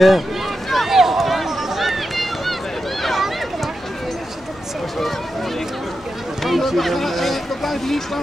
Ja.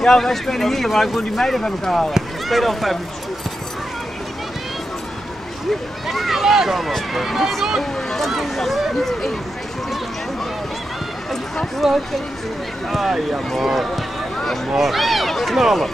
Ja, wij spelen hier, maar ik wil die meiden bij elkaar halen. We spelen al vijf minuten. Ah, jammer. Jammer. Knallen.